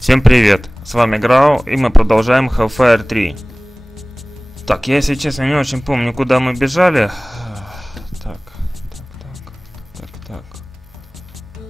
Всем привет, с вами Грау, и мы продолжаем Hellfire 3. Так, я, если честно, не очень помню, куда мы бежали. Так, так, так, так, так.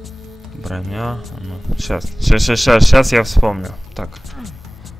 Броня, ну, сейчас, сейчас, сейчас, сейчас я вспомню. Так,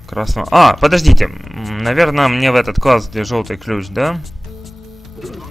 красно. А, подождите, наверное, мне в этот класс, где желтый ключ, да?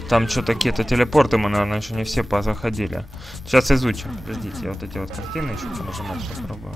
Там что-то какие-то телепорты, мы, наверное, еще не все позаходили. Сейчас изучим. Подождите, я вот эти вот картины еще нажимать сейчас пробую.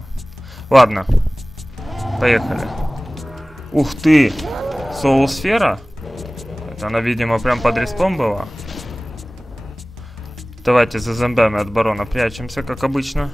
Ладно. Поехали. Ух ты! Соул-сфера? Это она, видимо, прям под респом была. Давайте за зомбями от барона прячемся, как обычно.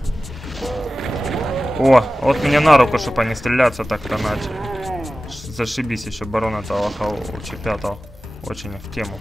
О, вот мне на руку, чтобы они стреляться так-то начали. Зашибись еще барона Талаха учепятал. Очень в тему.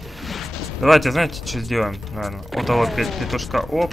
Давайте, знаете, что сделаем? Наверное, у того петушка. Оп.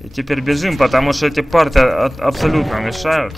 И теперь бежим, потому что эти парты абсолютно мешают.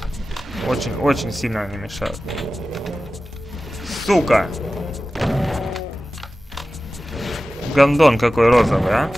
Очень, очень сильно они мешают. Сука! Гандон какой розовый, а?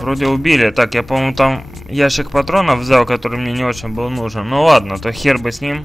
Вроде убили. Так, я, по-моему, там ящик патронов взял, который мне не очень был нужен. Ну ладно, то хер бы с ним.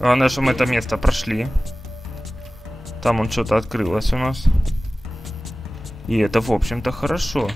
Главное, что мы это место прошли. Там он что-то открылось у нас. И это, в общем-то, хорошо.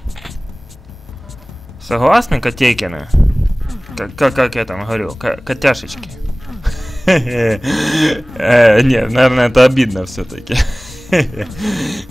Согласны, котейкины? Как, как, как я там говорю, котяшечки. Э, нет, наверное, это обидно все-таки.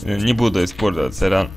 Не буду использовать, сорян.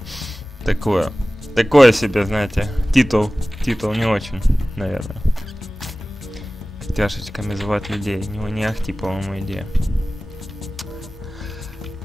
Такое. Такое себе, знаете, титул. Титул не очень, наверное. Котяшечками звать людей. Не, не ахти, по-моему, идея.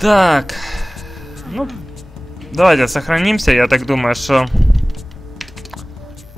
Так. Ну, давайте сохранимся. Я так думаю, что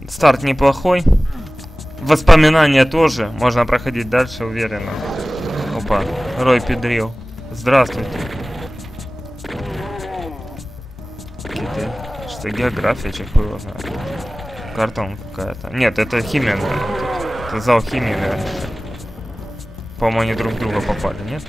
старт неплохой. Воспоминания тоже. Можно проходить дальше, уверенно. Опа, Рой Педрил. Здравствуйте. Какие-то... Что, география, чек его знает. Картон какая-то. Нет, это химия, наверное. Это зал химии, наверное. По-моему, они друг друга попали, нет?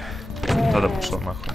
Тогда пошло нахуй.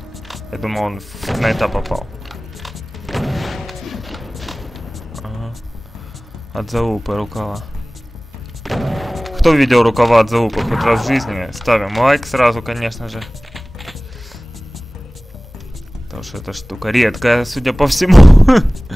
Я думал, он на этап попал. Ага. От залупы рукава. Кто видел рукава от залупы хоть раз в жизни, ставим лайк сразу, конечно же. Потому что эта штука редкая, судя по всему.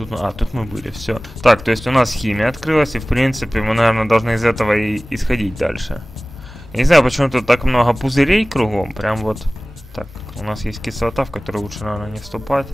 Тут, а, тут мы были, все. Так, то есть у нас химия открылась, и в принципе мы, наверное, должны из этого и исходить дальше. Не знаю, почему тут так много пузырей кругом, прям вот так, у нас есть кислота, в которую лучше, наверное, не вступать.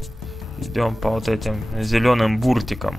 Идем по вот этим зеленым буртикам.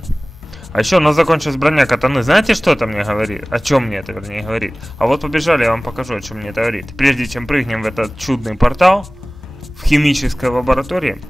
А еще у нас закончилась броня катаны. Знаете, что это мне говорит? О чем мне это, вернее, говорит? А вот побежали, я вам покажу, о чем мне это говорит. Прежде чем прыгнем в этот чудный портал, в химической лаборатории,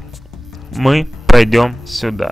мы пойдем сюда.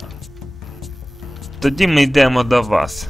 Тоді мы йдемо до вас.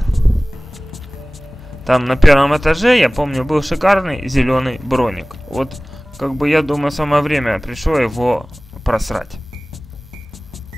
Там на первом этаже, я помню, был шикарный зеленый броник. Вот как бы я думаю, самое время пришло его просрать.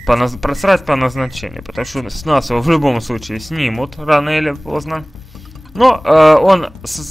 По наз... Просрать по назначению, потому что с нас его в любом случае снимут рано или поздно. Но э, он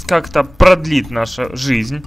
как-то продлит нашу жизнь,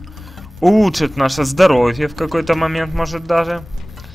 улучшит наше здоровье в какой-то момент, может даже,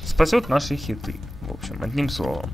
спасет наши хиты. В общем, одним словом.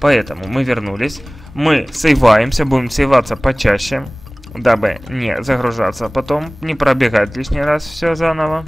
Поэтому мы вернулись, мы сейваемся, будем сейваться почаще дабы не загружаться потом, не пробегать лишний раз все заново.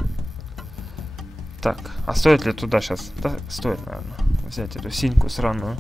Так, а стоит ли туда сейчас? Да, стоит, наверное, взять эту синьку сраную.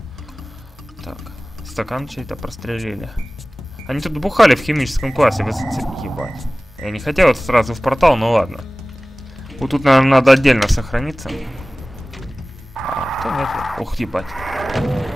Так, стакан чей-то прострелили. Они тут бухали в химическом классе, вы ебать. Я не хотел сразу в портал, но ладно. Вот тут, наверное, надо отдельно сохраниться. А, нет. Ух, ебать.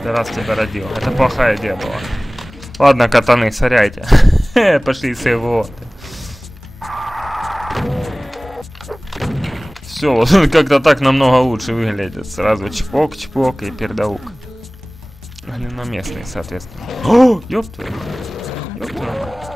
Да раз тебя родил. Это плохая идея была. Ладно, катаны, соряйте. Пошли сейвоты. Все, как-то так намного лучше выглядит. Сразу чпок, чпок и пердаук. Глиноместный, соответственно. О, ёб твою Ёб твою.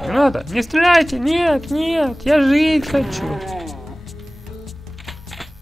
Не надо, не стреляйте, нет, нет, я жить хочу.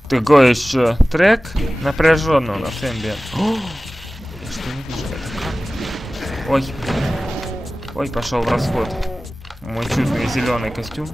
Такой еще трек напряженный у нас что не вижу? Ой. Ой, пошел в расход. Мой чудный зеленый костюм.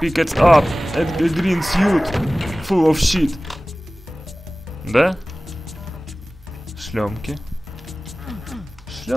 Pick it up at the green suit full of shit. Да? Шлемки.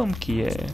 громкие.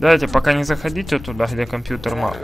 Давайте пока не заходите туда, где компьютер мап.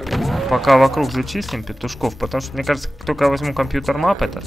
Пока вокруг зачистим петушков, потому что, мне кажется, только я возьму компьютер мап этот,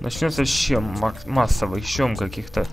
начнется щем массовый, щем каких-то.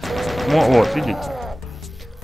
Вот, видите?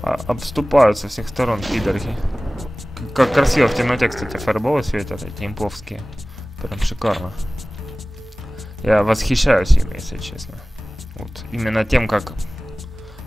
А, обступают со всех сторон пидорки. Как красиво в темноте, кстати, фаерболы светят, эти имповские. Прям шикарно. Я восхищаюсь ими, если честно. Вот именно тем, как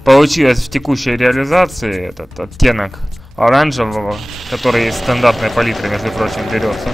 получилось в текущей реализации этот оттенок оранжевого, который из стандартной палитры, между прочим, берется.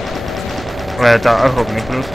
Это огромный плюс.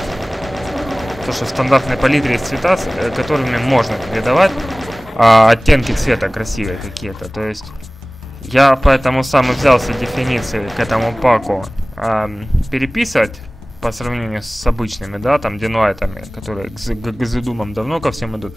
То, что в стандартной палитре есть цвета, э, которыми можно передавать а, оттенки цвета красивые какие-то. То есть я поэтому сам и взялся дефиниции к этому паку а, переписывать по сравнению с обычными, да, там, денуайтами, которые к, задумам давно ко всем идут.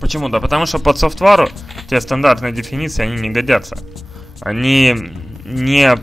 Почему? Да потому что под софтвару те стандартные дефиниции, они не годятся. Они не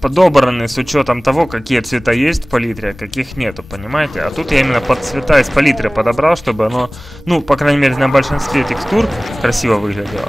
подобраны с учетом того, какие цвета есть в палитре, а каких нету, понимаете? А тут я именно под цвета из палитры подобрал, чтобы оно, ну, по крайней мере, на большинстве текстур красиво выглядело.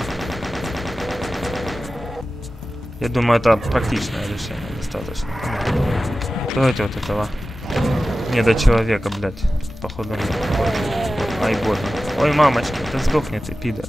Я думаю, это практичное решение достаточно. Давайте вот этого не до человека, блядь, походу нет. Ай, боже. Ой, мамочка, да сдохни ты, пидор.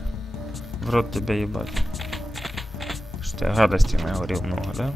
В рот тебя ебать. Что я гадости много, да?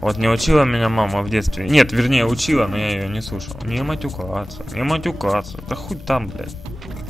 Вот не учила меня мама в детстве. Нет, вернее, учила, но я ее не слушал. Не матюкаться, не матюкаться. Да хоть там, блядь.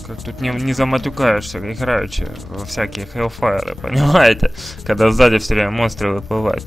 Как тут не, не заматюкаешься, играючи во всякие хеллфайры, понимаете? Когда сзади все время монстры выплывают.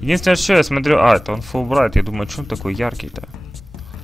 Единственное, что я смотрю... А, это он фулбрайт. Я думаю, что он такой яркий-то?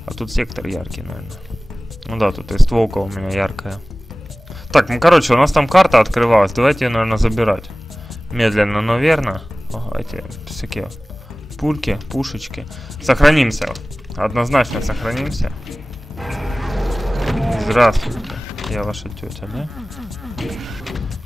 А тут сектор яркий, наверное. Ну да, тут и стволка у меня яркая. Так, ну короче, у нас там карта открывалась. Давайте ее, наверное, забирать. Медленно, но верно. Эти всякие пульки, пушечки. Сохранимся. Однозначно сохранимся. Здравствуйте. Я ваша тетя, да?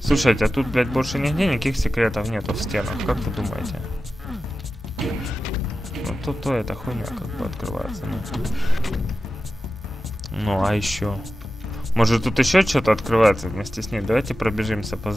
Слушайте, а тут, блядь, больше нигде никаких секретов нету в стенах. Как вы думаете? Ну, то, то эта хуйня как бы открывается. Ну, ну а еще... Может тут еще что-то открывается вместе с ней? Давайте пробежимся по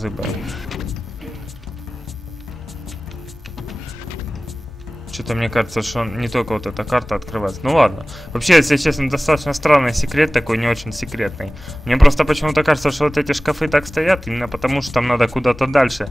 Что-то мне кажется, что не только вот эта карта открывается. Ну ладно. Вообще, если честно, достаточно странный секрет, такой не очень секретный. Мне просто почему-то кажется, что вот эти шкафы так стоят, именно потому что там надо куда-то дальше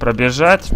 пробежать.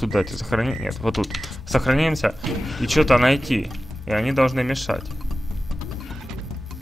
Туда эти сохранить. Нет, вот тут. Сохранимся и что-то найти. И они должны мешать.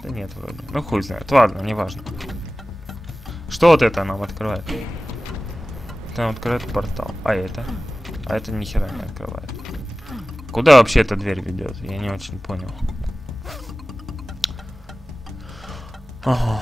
Да нет, вроде. Ну хуй знает. Ладно, неважно. Что вот это нам открывает? Это нам открывает портал. А это? А это нихера не открывает. Куда вообще эта дверь ведет? Я не очень понял. Ага.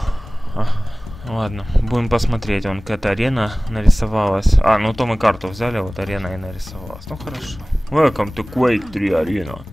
Ладно, будем посмотреть. Он какая-то арена нарисовалась. А, ну то мы карту взяли, вот арена и нарисовалась. Ну хорошо. Welcome to Quake 3 Arena.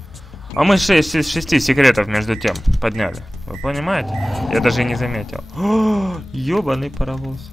А мы 6 из 6 секретов между тем подняли. Вы понимаете? Я даже не заметил. Ёбаный паровоз.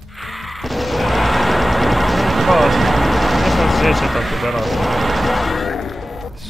Классно. Конечно, сжечь это пидорас.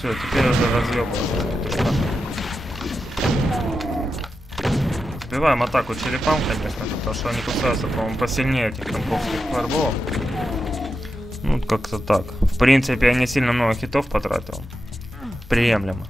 Все, теперь уже разъебываем. Сбиваем атаку черепам, конечно, потому что они кусаются, по-моему, посильнее этих тамповских фарбов. Ну, как-то так. В принципе, я не сильно много хитов потратил. Приемлемо.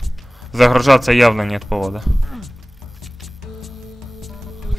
Загружаться явно нет повода.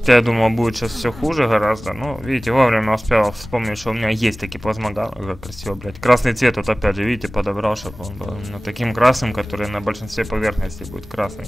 Хотя я думал, будет сейчас все хуже гораздо. Но, видите, вовремя успел вспомнить, что у меня есть такие плазмоганы. Как красиво, блядь. Красный цвет вот опять же, видите, подобрал, чтобы он был именно таким красным, который на большинстве поверхностей будет красный.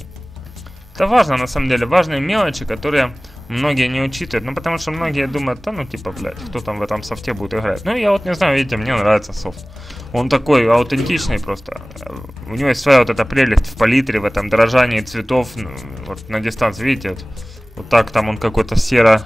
Это важно, на самом деле. Важные мелочи, которые многие не учитывают. Ну, потому что многие думают, да, ну, типа, блядь, кто там в этом софте будет играть. Ну, я вот не знаю, видите, мне нравится софт. Он такой аутентичный просто. У него есть своя вот эта прелесть в палитре, в этом дрожании цветов. Ну, вот на дистанции, видите, вот вот так там он какой-то серо...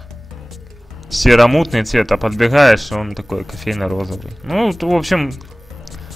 Серо-мутный цвет, а подбегаешь, он такой кофейно-розовый. Ну, в общем,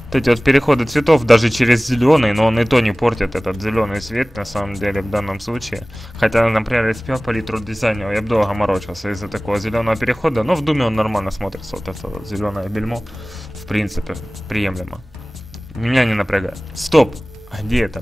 вот эти вот переходы цветов даже через зеленый, но он и то не портит этот зеленый цвет, на самом деле, в данном случае. Хотя, например, если бы я палитру дизайнер, я бы долго морочился из-за такого зеленого перехода, но в Думе он нормально смотрится, вот это вот зеленое бельмо, в принципе, приемлемо. Меня не напрягает. Стоп! А где это?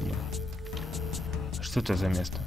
Что это за место?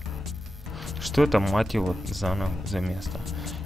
Что это, мать его, заново за место?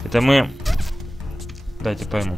Это мы... Дайте пойму.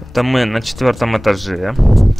Это мы на четвертом этаже.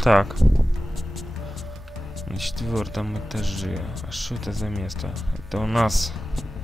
Так. На четвертом этаже. А что это за место? Это у нас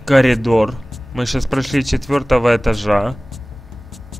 коридор. Мы сейчас прошли четвертого этажа.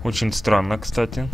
Очень странно, кстати.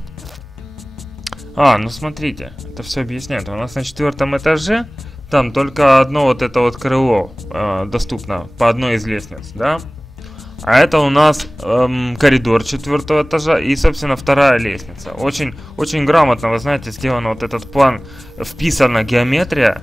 А, ну смотрите, это все объясняет. У нас на четвертом этаже там только одно вот это вот крыло э, доступно по одной из лестниц, да? А это у нас эм, коридор четвертого этажа и, собственно, вторая лестница. Очень, очень грамотно, вы знаете, сделан вот этот план, вписана геометрия.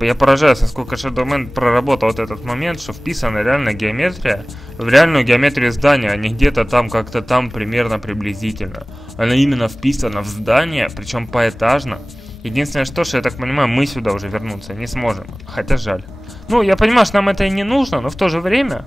Я поражаюсь, насколько Shadowman проработал вот этот момент, что вписана реально геометрия в реальную геометрию здания, а не где-то там, как-то там примерно приблизительно. Она именно вписана в здание, причем поэтажно. Единственное, что, что я так понимаю, мы сюда уже вернуться не сможем. Хотя жаль. Ну, я понимаю, что нам это и не нужно, но в то же время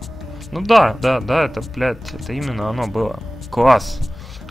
ну да, да, да, это, блядь, это именно оно было. Класс.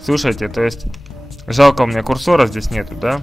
Слушайте, то есть, жалко у меня курсора здесь нету, да?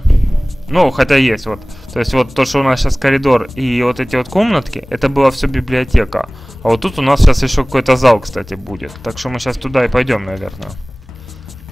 Ну, хотя есть, вот. То есть, вот то, что у нас сейчас коридор и вот эти вот комнатки, это была все библиотека. А вот тут у нас сейчас еще какой-то зал, кстати, будет. Так что мы сейчас туда и пойдем, наверное.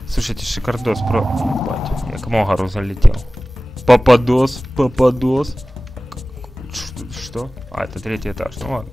Слушайте, шикардос, про... Бать, я к Могару залетел. Пападос, пападос. Что? А, это третий этаж, ну ладно.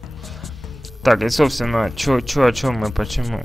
Так, и собственно, чё, чё, о чем мы, почему?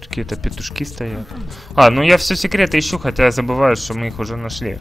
Какие-то петушки стоят. А, ну я все секреты ищу, хотя я забываю, что мы их уже нашли.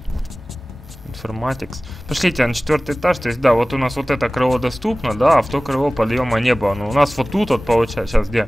Информатикс. Пошлите на четвертый этаж. То есть, да, вот у нас вот это крыло доступно, да, а в то крыло подъема не было. Но у нас вот тут вот получается, сейчас где?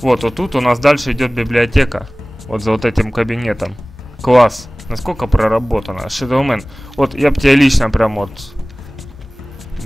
Вот, вот тут у нас дальше идет библиотека. Вот за вот этим кабинетом. Класс. Насколько проработано. Shadowman. Вот я бы тебе лично прям вот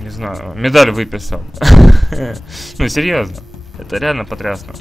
не знаю, медаль выписал. Ну, серьезно. Это реально потрясно.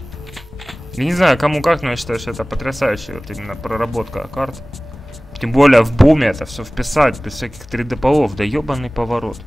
Я не знаю, кому как, но я считаю, что это потрясающая вот именно проработка карт. Тем более в буме это все вписать, без всяких 3D-полов. Да ебаный поворот.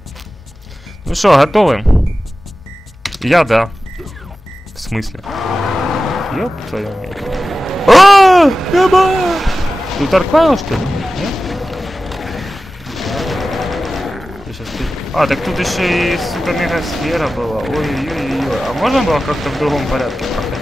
Ну что, готовы? Я да. В смысле? Ёб твою мать. А, Тут арквайл, что ли? А, так тут еще и, сука, мегасфера была. Ой-ой-ой. А можно было как-то в другом порядке проходить?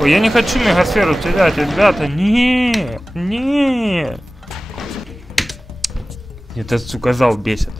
Ой, я не хочу мегасферу терять, ребята. Нет, нет. Это, сука, зал бесит.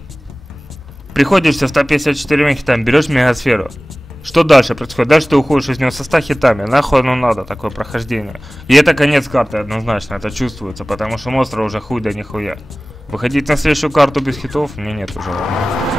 Приходишь со 154 хитами, берешь мегасферу. Что дальше происходит? Дальше ты уходишь из него со 100 хитами. Нахуй оно надо, такое прохождение. И это конец карты однозначно, это чувствуется, потому что монстра уже хуй да нихуя. Выходить на следующую карту без хитов мне нет уже.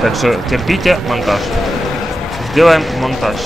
Так что терпите монтаж. Сделаем монтаж.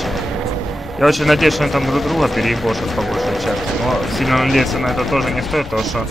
Я очень надеюсь, что они там друг друга переебошат по большей части. Но сильно надеяться на это тоже не стоит, потому что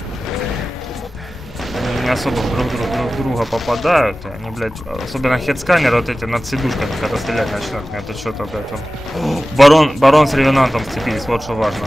особо друг, друг, друг друга попадают. Они, блядь, особенно хедсканеры вот эти над сидушками, когда стрелять начнут. Мне это что-то, блядь, он... Барон, барон с ревенантом сцепились, вот что важно.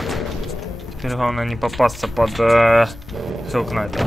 Теперь главное не попасться под э, Хелкнайта.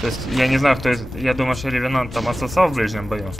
То есть, я не знаю, кто из... Я думаю, что Ревенант там отсосал в ближнем бою.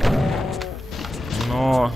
Но...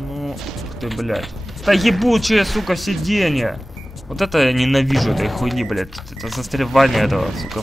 Ну... Ты, блядь. Да ебучее, сука, сиденье! Вот это я ненавижу этой хуйни, блядь. Это застревание этого, сука,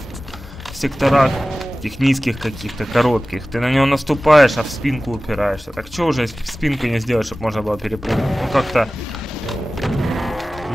в секторах этих низких каких-то, коротких. Ты на него наступаешь, а в спинку упираешься. Так что уже в спинку не сделать, чтобы можно было перепрыгнуть? Ну как-то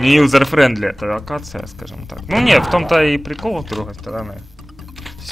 не user-friendly это локация, скажем так. Ну нет, в том-то и прикол, с другой стороны.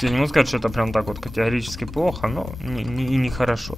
Я не могу сказать, что это прям так вот категорически плохо, но не, не, не хорошо.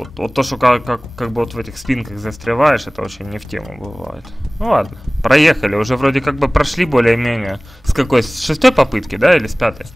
Вот, вот то, что как, как, как бы вот в этих спинках застреваешь, это очень не в тему бывает. Ну ладно, проехали, уже вроде как бы прошли более-менее. С какой? С шестой попытки, да, или с пятой?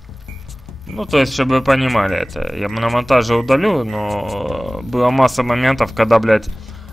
Ну, то есть, чтобы вы понимали это, я на монтаже удалю, но была масса моментов, когда, блядь,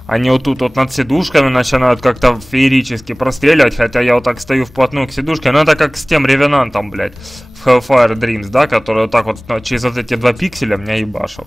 они вот тут вот над сидушками начинают как-то феерически простреливать, хотя я вот так стою вплотную к сидушке, но это как с тем ревенантом, блядь, в Hellfire Dreams, да, который вот так вот ну, через вот эти два пикселя меня ебашил.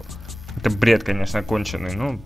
Это бред, конечно, конченый, ну...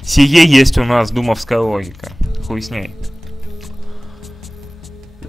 Сие есть у нас думовская логика. Хуй с ней.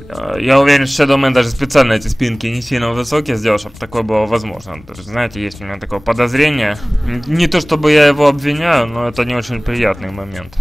Э, я уверен, что Shadowman даже специально эти спинки не сильно высокие сделал, чтобы такое было возможно. Даже, знаете, есть у меня такое подозрение. Не то чтобы я его обвиняю, но это не очень приятный момент.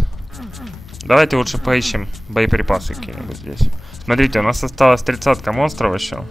Давайте лучше поищем боеприпасы какие-нибудь здесь. Смотрите, у нас осталось тридцатка монстров еще.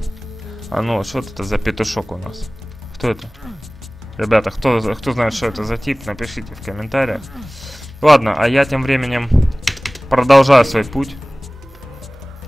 А ну, что это за петушок у нас? Кто это? Ребята, кто, кто знает, что это за тип, напишите в комментариях. Ладно, а я тем временем продолжаю свой путь.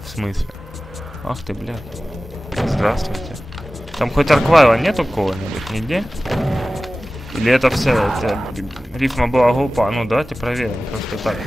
В смысле? Ах ты, блядь. Здравствуйте. Там хоть Арквайла нету кого-нибудь? Нигде? Или это все, это, рифма была глупа? Ну давайте проверим, просто так,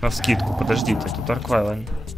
на скидку. Подождите, тут Арквайла...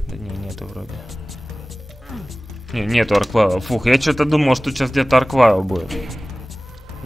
Да не, нету вроде. Не, нету Арквайла. Фух, я что-то думал, что сейчас где-то Арквайл будет.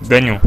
Гоню.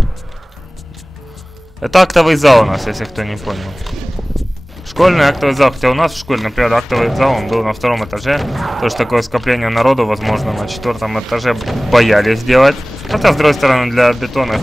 Это актовый зал у нас, если кто не понял. Школьный актовый зал, хотя у нас в школе, например, актовый зал, он был на втором этаже. То, что такое скопление народу, возможно, на четвертом этаже боялись сделать. Хотя, с другой стороны, для бетонных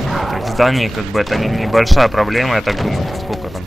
зданий, как бы, это не, небольшая проблема, я так думаю, сколько там,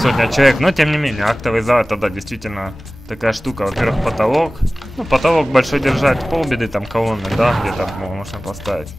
сотня человек. Но, тем не менее, актовый зал, это, да, действительно такая штука. Во-первых, потолок. Ну, потолок большой держать, полбеды, там, колонны, да, где-то можно поставить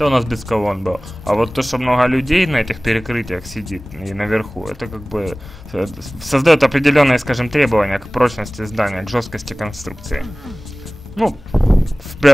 это у нас без колонн был. А вот то, что много людей на этих перекрытиях сидит и наверху, это как бы э, создает определенные, скажем, требования к прочности здания, к жесткости конструкции. Ну,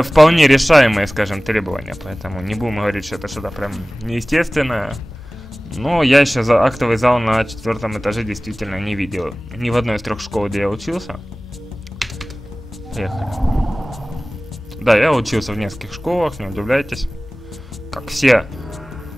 вполне решаемые, скажем, требования, поэтому не будем говорить, что это что-то прям неестественное. Но я еще за актовый зал на четвертом этаже действительно не видел. Ни в одной из трех школ, где я учился. Поехали. Да, я учился в нескольких школах, не удивляйтесь как все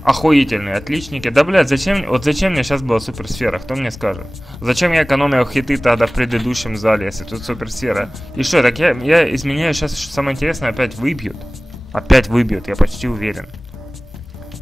охуительные отличники. Да, блядь, зачем, вот зачем мне сейчас была суперсфера, кто мне скажет? Зачем я экономил хиты тогда в предыдущем зале, если тут суперсфера? И что, так я, я изменяю сейчас, самое интересное, опять выбьют. Опять выбьют, я почти уверен.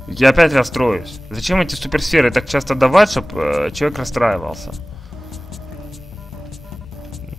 Я опять расстроюсь. Зачем эти суперсферы так часто давать, чтобы э, человек расстраивался?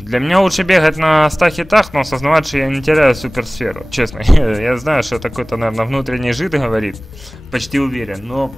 Для меня лучше бегать на 100 хитах, но осознавать, что я не теряю суперсферу. Честно, я знаю, что такой-то, наверное, внутренний жид говорит. Почти уверен, но...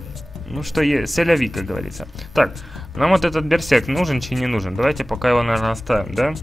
Ну что есть, селяви, как говорится. Так, нам вот этот берсек нужен, чи не нужен? Давайте пока его, наверное, оставим, да?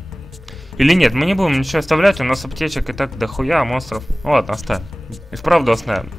Или нет, мы не будем ничего оставлять, у нас аптечек и так дохуя, а монстров... Ну ладно, оставим. И вправду оставим.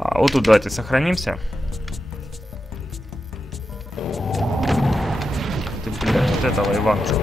А, вот тут давайте сохранимся. Этого Иванушка.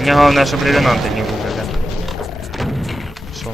Мне главное, чтобы ревенанты не выбрали. Шо?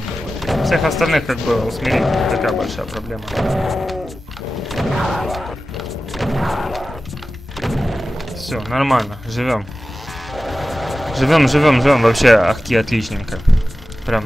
Всех остальных как бы усмирить такая большая проблема. Все, нормально, живем. Живем, живем, живем. Вообще, ахки отличненько. Прям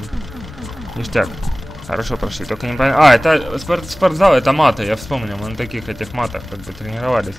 ништяк. Хорошо прошли, только не понятно. А, это спорт, спортзал, это маты, я вспомнил, мы на таких этих матах как бы тренировались.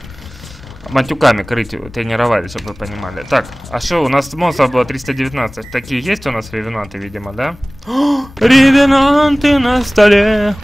Матюками крыть тренировались, чтобы вы понимали. Так, а что, у нас монстров было 319. Такие есть у нас ревенанты, видимо, да? Ревенанты на столе.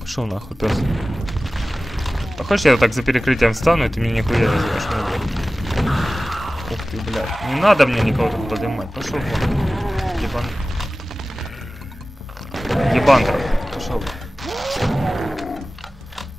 Пошел нахуй, пес. А хочешь, я вот так за перекрытием встану, и ты мне нихуя не сделаешь? Ух ты, блядь. Не надо мне никого тут поднимать. Пошел вон. Ебан. Ебантров. Пошел.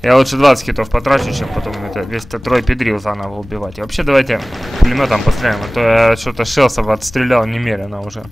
Я лучше 20 хитов потрачу, чем потом это, весь этот трой педрил заново убивать. И вообще давайте пулеметом постреляем, а то я что-то Шелсов отстрелял немерено уже.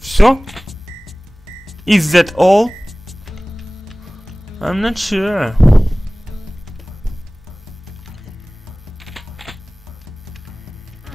Все? Is that all? I'm not sure.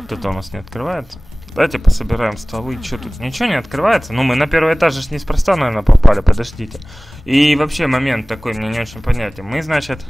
Тут у нас не открывается. Давайте пособираем столы. Что тут? Ничего не открывается? Ну, мы на первый этаж же неспроста, наверное, попали. Подождите. И вообще момент такой мне не очень понятен. Мы, значит...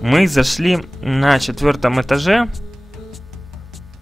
Мы зашли на четвертом этаже.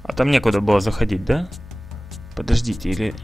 А там некуда было заходить, да? Подождите, или...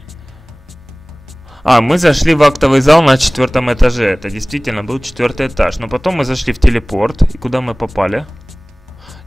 А, мы зашли в актовый зал на четвертом этаже. Это действительно был четвертый этаж. Но потом мы зашли в телепорт. И куда мы попали?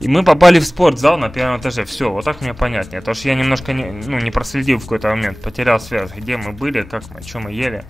И мы попали в спортзал на первом этаже. Все, вот так мне понятнее. Потому что я немножко не, ну, не проследил в какой-то момент. Потерял связь. Где мы были, как мы, что мы ели.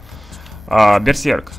А, Берсерк.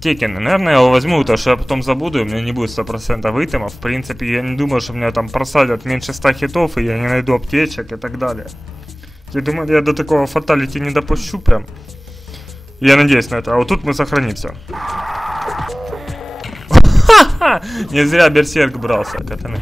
Текин. Наверное, я его возьму, потому что я потом забуду, и у меня не будет 100% итемов. В принципе, я не думаю, что меня там просадят меньше 100 хитов, и я не найду аптечек и так далее. Я думаю, я до такого фаталити не допущу прям. Я надеюсь на это. А вот тут мы сохранимся. Не зря берсерк брался, катаны.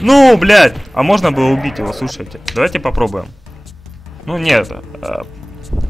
Ну, блядь. А можно было убить его, слушайте. Давайте попробуем. Ну, нет. А,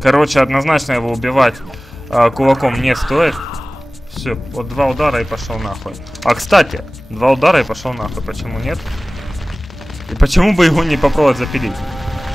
короче, однозначно его убивать а, кулаком не стоит. Все, вот два удара и пошел нахуй. А, кстати, два удара и пошел нахуй. Почему нет? И почему бы его не попробовать запилить?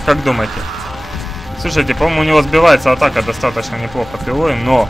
Как думаете? Слушайте, по-моему, у него сбивается атака достаточно неплохо пилой, но,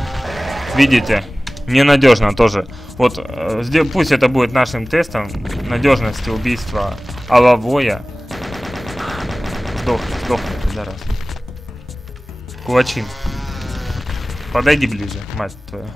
видите, ненадежно тоже. Вот, э, пусть это будет нашим тестом надежности убийства Алавоя. Сдохни, сдохни, пидорас. Кулачин. Подойди ближе, мать твою.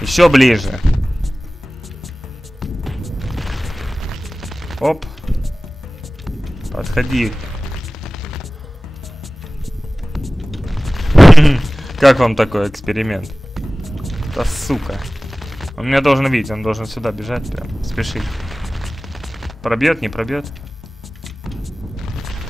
Еще ближе. Оп. Подходи. Как вам такой эксперимент? Да сука. Он меня должен видеть, он должен сюда бежать прям, спешить. Пробьет, не пробьет?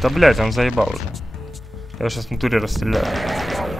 Да блять, он заебал уже. Я сейчас в натуре расстреляю.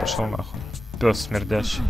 Пошел нахуй. Пес смердящий.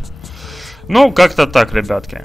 Ну, как-то так, ребятки.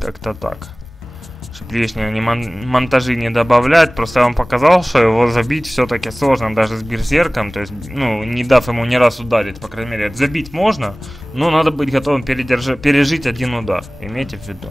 Как-то так. Лишние не мон монтажи не добавлять. Просто я вам показал, что его забить все-таки сложно даже с берсерком. То есть, ну, не дав ему ни раз ударить, по крайней мере. Забить можно, но надо быть готовым пережить один удар. Имейте в виду.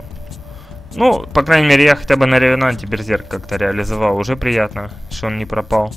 Ну, по крайней мере, я хотя бы на ревенанте берзерк как-то реализовал. Уже приятно, что он не пропал.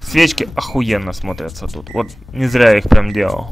Свечки охуенно смотрятся тут. Вот не зря я их прям делал.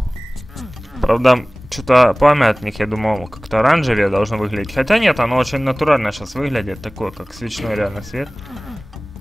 Правда, что-то пламя от них, я думал, как-то оранжевее должно выглядеть. Хотя нет, оно очень натурально сейчас выглядит. Такое, как свечной реально свет.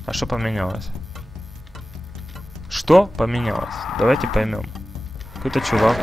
А что поменялось? Что поменялось? Давайте поймем. Какой-то чувак.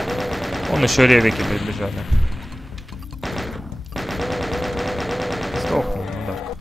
Он еще ревики прибежали. Сдохнул, мудак.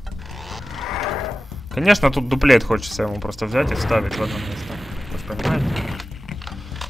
Конечно, тут дуплет хочется ему просто взять и вставить в одно место. Понимаете?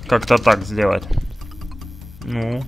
Как-то так сделать. Ну.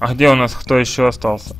А где у нас кто еще остался?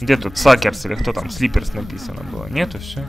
Где тут Сакерс или кто там? Слиперс написано было. Нету, все.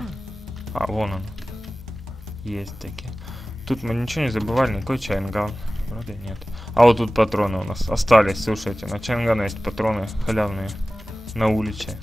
А, вон он. Есть такие. Тут мы ничего не забывали, никакой чайнган. Вроде нет. А вот тут патроны у нас остались, слушайте. На чайнгана есть патроны халявные. На улице.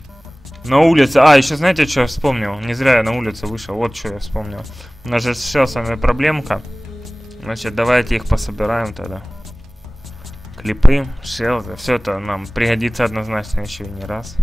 На улице. А, еще знаете, что я вспомнил? Не зря я на улицу вышел. Вот что я вспомнил. У нас же сейчас с вами проблемка. Значит, давайте их пособираем тогда клипы, шелзы, все это нам пригодится однозначно еще и не раз.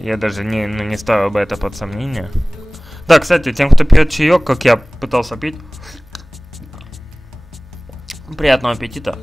Я даже не, ну, не ставил бы это под сомнение. Да, кстати, тем, кто пьет чаек, как я пытался пить, приятного аппетита.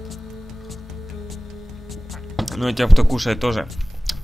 Ну и тем, кто кушает тоже.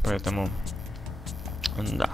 Поэтому, да.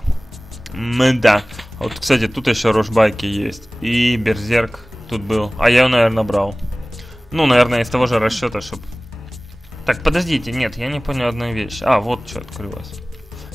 Да. Вот, кстати, тут еще рожбайки есть. И берзерк тут был. А я, наверное, брал. Ну, наверное, из того же расчета, чтобы так, подождите, нет, я не понял одной вещи. А, вот что открылось.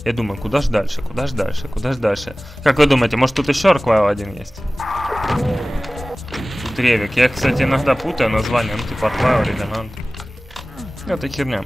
Я думаю, куда ж дальше, куда ж дальше, куда ж дальше. Как вы думаете, может тут еще Арквайл один есть? Тут ревик. Я, кстати, иногда путаю название, ну типа Арквайл, Регонант. Это херня.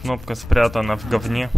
Кнопка спрятана в говне.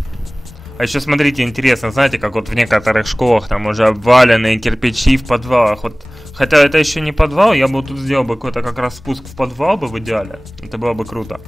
А еще смотрите, интересно, знаете, как вот в некоторых школах там уже обваленные кирпичи в подвалах. Вот Хотя это еще не подвал, я бы тут сделал бы какой-то как раз спуск в подвал бы в идеале. Это было бы круто.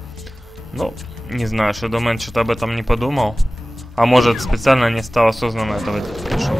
Ну, не знаю, Shadowman что-то об этом не подумал. А может специально не стал осознанно этого делать.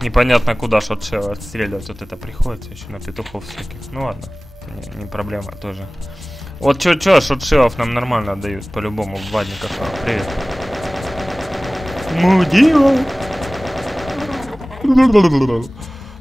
Непонятно куда шотшева отстреливать. Вот это приходится еще на петухов всяких. Ну ладно, не, не проблема тоже. Вот чё-чё, шотшевов нам нормально дают по-любому в вадниках. А, привет. Мудила.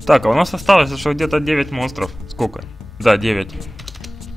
Так, а у нас осталось еще где-то 9 монстров. Сколько? Да, 9.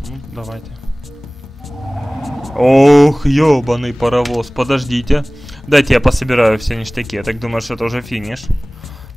Ну, давайте. Ох, ёбаный паровоз. Подождите. Дайте я пособираю все ништяки. Я так думаю, что это уже финиш.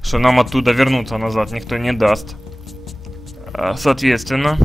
Что нам оттуда вернуться назад никто не даст. А, соответственно,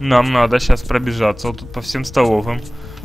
нам надо сейчас пробежаться вот тут по всем столовым.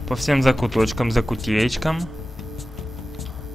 По всем закуточкам, закутеечкам.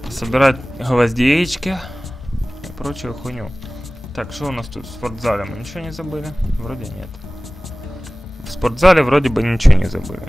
Собирать гвоздеечки прочую хуйню. Так, что у нас тут в спортзале? Мы ничего не забыли? Вроде нет. В спортзале вроде бы ничего не забыли.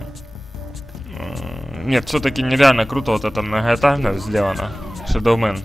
Нет, все-таки нереально круто вот это многоэтажно сделано. Shadowman.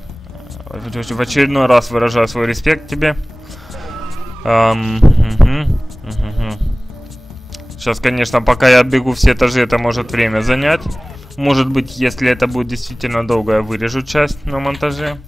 В очередной раз выражаю свой респект тебе. Угу, угу. Сейчас, конечно, пока я бегу все этажи, это может время занять. Может быть, если это будет действительно долго, я вырежу часть на монтаже.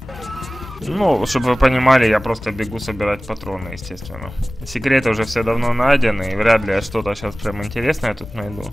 Ну, чтобы вы понимали, я просто бегу собирать патроны, естественно. Секреты уже все давно найдены, и вряд ли я что-то сейчас прям интересное тут найду.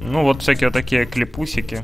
Ну, вот всякие вот такие клипусики.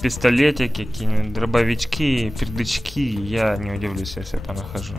пистолетики, какие-нибудь дробовички, пердачки, я не удивлюсь, если понахожу.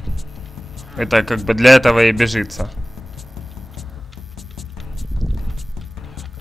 Это как бы для этого и бежится.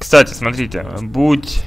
Кстати, смотрите, будь...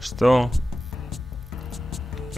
Что?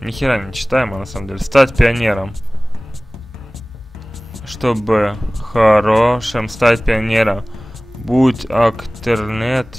Нихера не читаемо, на самом деле. Стать пионером. Чтобы хорошим стать пионером. Будь актернет.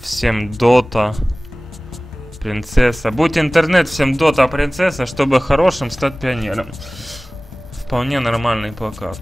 Всем дота. Принцесса. Будь интернет всем дота принцесса, чтобы хорошим стать пионером. Вполне нормальный плакат.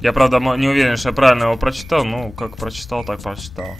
Я, правда, не уверен, что я правильно его прочитал, ну, как прочитал, так прочитал.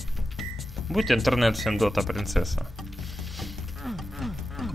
Будь интернет всем дота принцесса.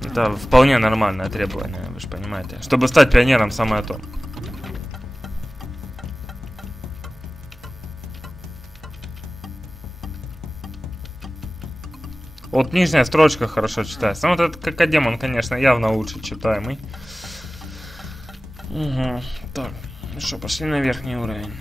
Это вполне нормальное требование, вы же понимаете. Чтобы стать пионером, самое то. Вот нижняя строчка хорошо читается. Ну, вот этот Какадем, он, конечно, явно лучше читаемый. Угу. Так, ну что, пошли на верхний уровень.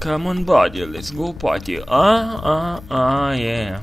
Come on, buddy, let's go party. А, а, а, е.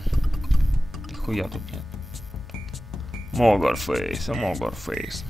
Нихуя тут нет. Могорфейс, Могорфейс.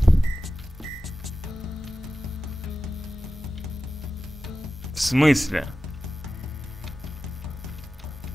В смысле?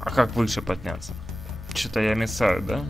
А как выше подняться? Что-то я мешаю, да?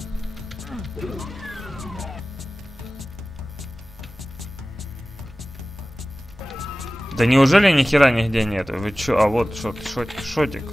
Да неужели ни хера нигде нету? Вы чё? А вот шот, шот, шотик.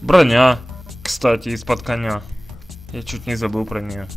Броня, кстати, из-под коня. Я чуть не забыл про нее.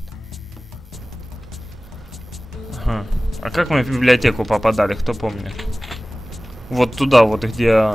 Ага. А как мы в библиотеку попадали, кто помнит? Вот туда, вот где...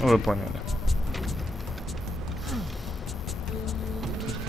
Вы поняли.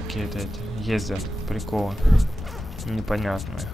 какие-то эти ездят, приколы. Непонятные.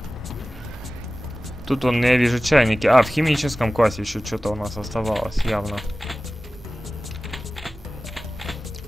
Тут он, я вижу чайники. А, в химическом классе еще что-то у нас оставалось, явно.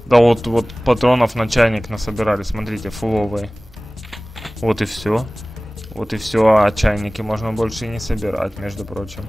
Да вот, вот патронов на чайник насобирали, смотрите, фуловые. Вот и все. Вот и все, а чайники можно больше не собирать, между прочим.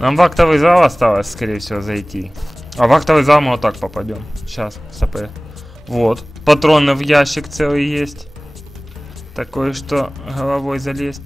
Нам в актовый зал осталось, скорее всего, зайти. А в актовый зал мы вот так попадем. Сейчас, СП. Вот. Патроны в ящик целый есть. Такое, что головой залезть.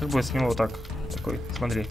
Как бы с него так. Такой, смотри.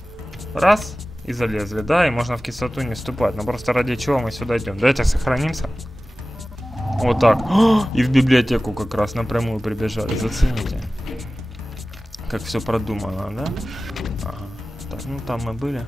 Раз. И залезли, да, и можно в кислоту не вступать. Но просто ради чего мы сюда идем. Давайте сохранимся. Вот так. И в библиотеку как раз напрямую прибежали. Зацените. Как все продумано, да? Ага. Так, ну там мы были.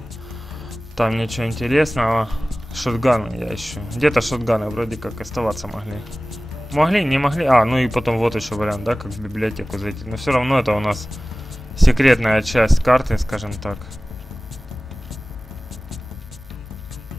Там ничего интересного. Шотганы я ищу. Где-то шотганы вроде как оставаться могли. Могли, не могли. А, ну и потом вот еще вариант, да, как в библиотеку зайти. Но все равно это у нас секретная часть карты, скажем так.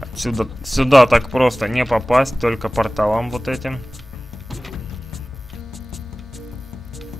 Отсюда, сюда так просто не попасть, только порталом вот этим.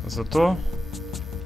Зато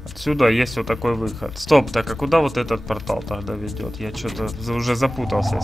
Отсюда есть вот такой выход. Стоп, так а куда вот этот портал тогда ведет? Я что-то уже запутался.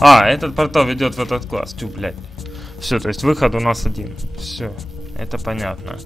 А, этот портал ведет в этот класс. Тю, блядь. Все, то есть выход у нас один. Все, это понятно.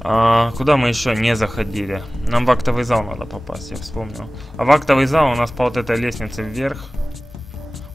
А, куда мы еще не заходили? Нам в актовый зал надо попасть, я вспомнил. А в актовый зал у нас по вот этой лестнице вверх.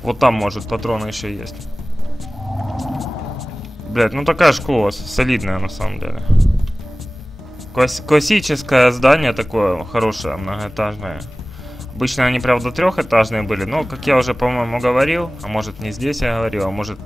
Вот там, может, патроны еще есть. Блять, ну такая школа солидная на самом деле. Класс классическое здание такое хорошее, многоэтажное. Обычно они, правда, трехэтажные были, но, как я уже, по-моему, говорил, а может не здесь я говорил, а может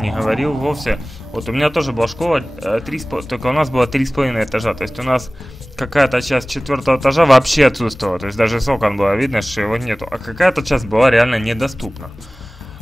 не говорил вовсе. Вот у меня тоже была школа, э, 3, только у нас было три с половиной этажа, то есть у нас какая-то часть четвертого этажа вообще отсутствовала, то есть даже с окон было видно, что его нету, а какая-то часть была реально недоступна.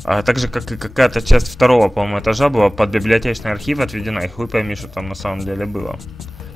А так же, как и какая-то часть второго, по-моему, этажа была под библиотечный архив отведена, и хуй пойми, что там на самом деле было.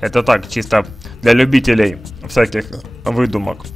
Это так, чисто для любителей всяких выдумок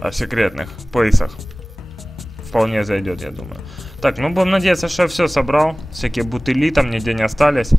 о секретных поясах. Вполне зайдет, я думаю. Так, ну будем надеяться, что я все собрал. Всякие бутыли там нигде не остались.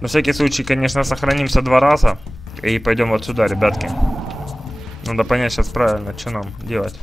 На всякий случай, конечно, сохранимся два раза. И пойдем вот сюда, ребятки. Надо понять сейчас правильно, что нам делать.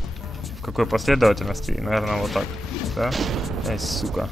В какой последовательности. Наверное, вот так. Да? Ай, сука.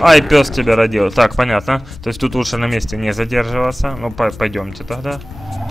Ай, пес тебя родил. Так, понятно. То есть тут лучше на месте не задерживаться. Ну, по пойдемте тогда.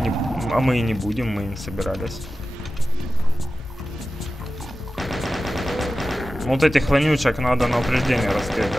Не, а мы и не будем, мы не собирались. Вот этих вонючек надо на упреждение расстреливать.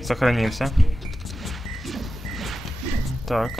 Сохранимся. Так.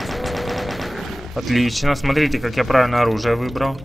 Отлично. Смотрите, как я правильно оружие выбрал.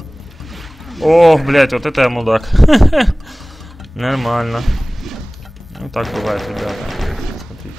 О, блядь, вот это я мудак. Нормально. Ну так бывает, ребята. Смотрите.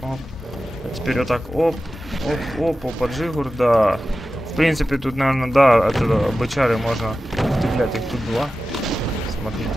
Так, оп. А теперь вот так. Оп. Оп, оп, оп, поджигур, да. В принципе, тут, наверное, да, от этого бычары можно... Ты, блядь, их тут два. Смотрите.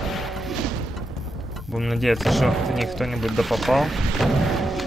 Будем надеяться, что в них кто-нибудь допопал.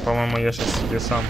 По-моему, я сейчас себе сам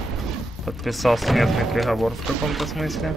подписал смертный приговор в каком-то смысле.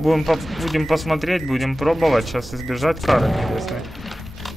Будем, по будем посмотреть, будем пробовать сейчас избежать кары небесной.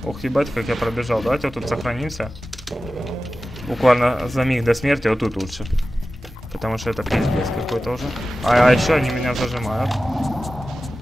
Ох, ебать, как я пробежал. Давайте вот тут сохранимся. Буквально за миг до смерти, вот тут лучше. Потому что это пиздец какой-то уже. А, а еще они меня зажимают.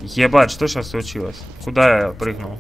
Ебать, что сейчас случилось? Куда я прыгнул?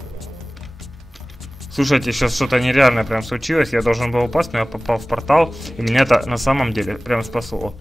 Слушайте, сейчас что-то нереальное прям случилось. Я должен был упасть, но я попал в портал. И меня это на самом деле прям спасло.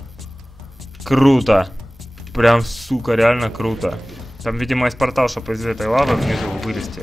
Круто. Прям, сука, реально круто. Там, видимо, есть портал, чтобы из этой лавы внизу вылезти.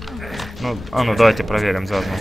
Ну, а ну, давайте проверим заодно.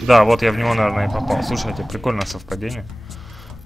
Да, вот я в него, наверное, и попал. Слушайте, прикольное совпадение.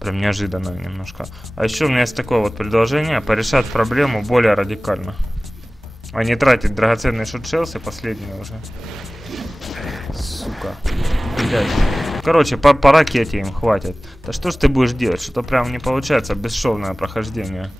Прям неожиданно немножко. А еще у меня есть такое вот предложение. Порешать проблему более радикально. А не тратить драгоценный шут Челси, последний уже. Сука. Блядь. Короче, по, по ракете им хватит. Да что ж ты будешь делать? Что-то прям не получается бесшовное прохождение.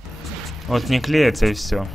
Вот не клеится и все.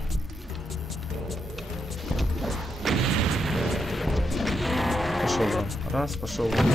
Пошел вон. Раз, пошел вон.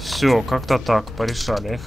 Все, как-то так, порешали их.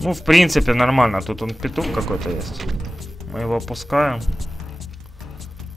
Ну, в принципе, нормально. Тут он петух какой-то есть. Мы его опускаем.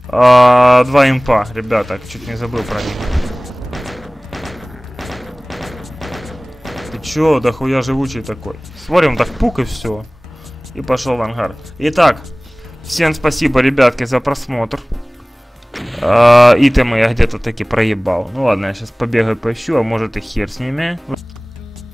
А, два импа, ребята, чуть не забыл про них. Ты чё, да хуя живучий такой. Смотрим, так пук и все и пошел в ангар. Итак, всем спасибо, ребятки, за просмотр. А, итемы я где-то таки проебал. Ну ладно, я сейчас побегаю поищу, а может и хер с ними.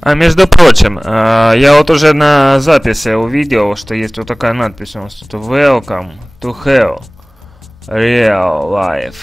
А между прочим, а, я вот уже на записи увидел, что есть вот такая надпись у нас тут Welcome to Hell. Real Life.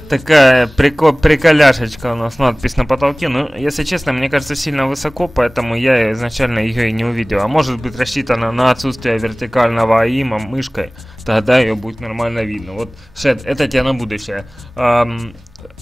Такая прикол, приколяшечка у нас, надпись на потолке. Ну, если честно, мне кажется, сильно высоко, поэтому я изначально ее и не увидел. А может быть рассчитана на отсутствие вертикального АИМа мышкой. Тогда ее будет нормально видно. Вот, Шед, это тебе на будущее. Эм,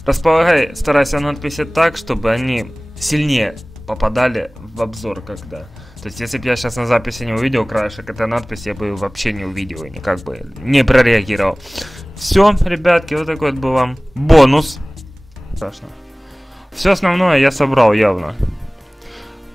располагай, старайся надписи так, чтобы они сильнее попадали в обзор, когда... То есть, если бы я сейчас на записи не увидел краешек этой надписи, я бы вообще не увидел и никак бы не прореагировал. Все, ребятки, вот такой вот был вам бонус. Страшно. Все основное я собрал явно.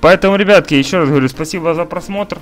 Поэтому, ребятки, еще раз говорю, спасибо за просмотр.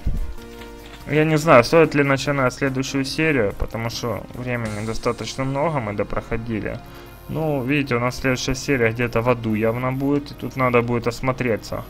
Я не знаю, стоит ли начинать следующую серию, потому что времени достаточно много, мы допроходили. Ну, видите, у нас следующая серия где-то в аду явно будет, и тут надо будет осмотреться.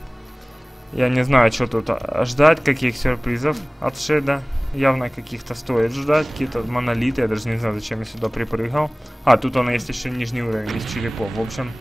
Я не знаю, что тут ждать, каких сюрпризов от Шеда. Явно каких-то стоит ждать, какие-то монолиты, я даже не знаю, зачем я сюда припрыгал. А, тут он есть еще нижний уровень, без черепов. В общем,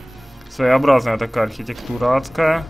своеобразная такая архитектура адская.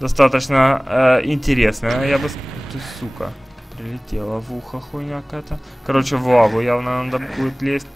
Достаточно э, интересная, я бы... Ты, сука, прилетела в ухо хуйня какая-то. Короче, в лаву явно надо будет лезть.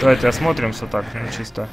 Давайте осмотримся так, ну чисто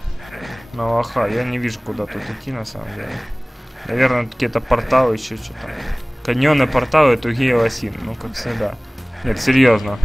на лоха. Я не вижу, куда тут идти на самом деле. Наверное, какие-то порталы еще что-то. Каньоны, порталы, тугие лосины. Ну, как всегда. Нет, серьезно.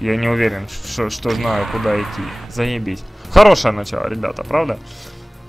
Я не уверен, что, что знаю, куда идти. Заебись. Хорошее начало, ребята, правда?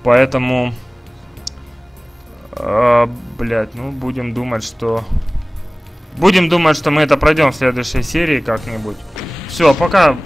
Поэтому... Э, блять, ну, будем думать, что... Будем думать, что мы это пройдем в следующей серии как-нибудь. Все, пока...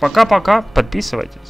Пока-пока. Подписывайтесь.